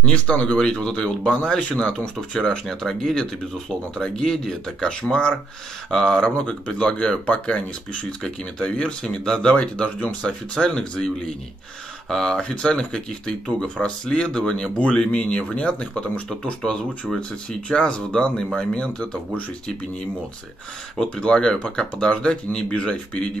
Не стану говорить вот этой вот банальщины о том, что вчерашняя трагедия, это безусловно трагедия, это кошмар. А, равно как предлагаю пока не спешить с какими-то версиями. Да, давайте дождемся официальных заявлений а, официальных каких-то итогов расследования, более-менее внятных, потому что то, что озвучивается сейчас, в данный момент, это в большей степени эмоции. Вот предлагаю пока подождать и не бежать впереди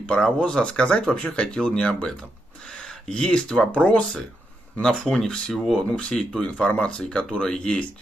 паровоза, а сказать вообще хотел не об этом. Есть вопросы, на фоне всего, ну, всей той информации, которая есть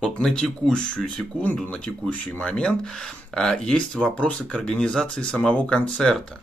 вот на текущую секунду, на текущий момент, а, есть вопросы к организации самого концерта.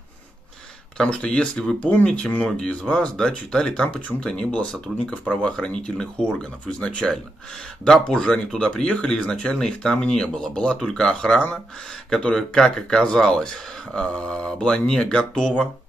Потому что, если вы помните, многие из вас да, читали, там почему-то не было сотрудников правоохранительных органов изначально. Да, позже они туда приехали, изначально их там не было. Была только охрана, которая, как оказалось, а, была не готова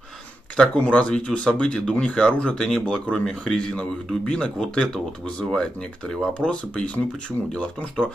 к такому развитию событий, да у них и оружия-то не было, кроме резиновых дубинок. Вот это вот вызывает некоторые вопросы. Поясню почему. Дело в том, что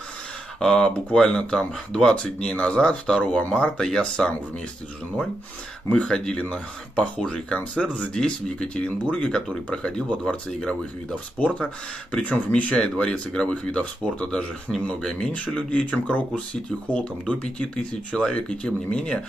буквально там 20 дней назад, 2 марта, я сам вместе с женой, мы ходили на похожий концерт здесь, в Екатеринбурге, который проходил во Дворце игровых видов спорта. Причем вмещает Дворец игровых видов спорта даже немного меньше людей, чем Крокус Сити Холл, там до 5000 человек. И тем не менее,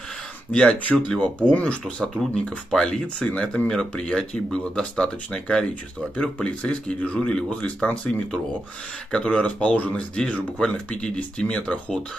я отчетливо помню, что сотрудников полиции на этом мероприятии было достаточное количество. Во-первых, полицейские дежурили возле станции метро, которая расположена здесь же, буквально в 50 50 метрах от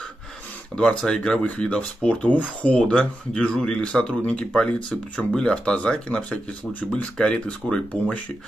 Дворца игровых видов спорта. У входа дежурили сотрудники полиции, причем были автозаки на всякий случай, были кареты скорой помощи,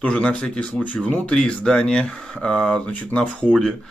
тоже на всякий случай внутри здания, а, значит, на входе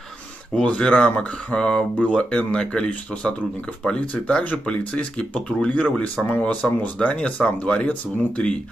возле рамок а, было энное количество сотрудников полиции. Также полицейские патрулировали само, само здание, сам дворец внутри.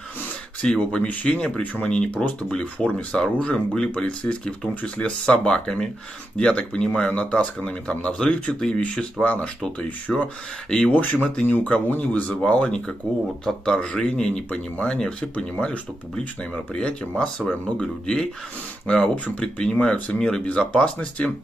Все его помещения, причем они не просто были в форме с оружием, были полицейские в том числе с собаками. Я так понимаю, натасканными там на взрывчатые вещества, на что-то еще. И, в общем, это ни у кого не вызывало никакого вот отторжения, непонимания. Все понимали, что публичное мероприятие, массовое, много людей. А, в общем, предпринимаются меры безопасности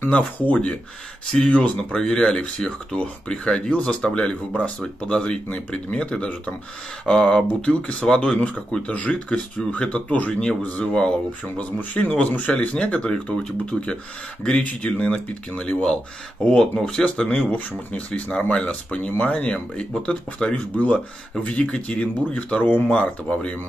на входе серьезно проверяли всех, кто приходил, заставляли выбрасывать подозрительные предметы, даже там а, бутылки с водой, ну, с какой-то жидкостью. Это тоже не вызывало, в общем, возмущения. Ну, возмущались некоторые, кто в эти бутылки горячительные напитки наливал. Вот, но все остальные, в общем, отнеслись нормально, с пониманием. И вот это, повторюсь, было в Екатеринбурге 2 марта во время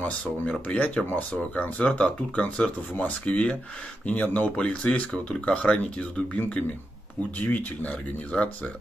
массового мероприятия, массового концерта. А тут концерт в Москве. И ни одного полицейского, только охранники с дубинками. Удивительная организация.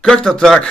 Как-то так.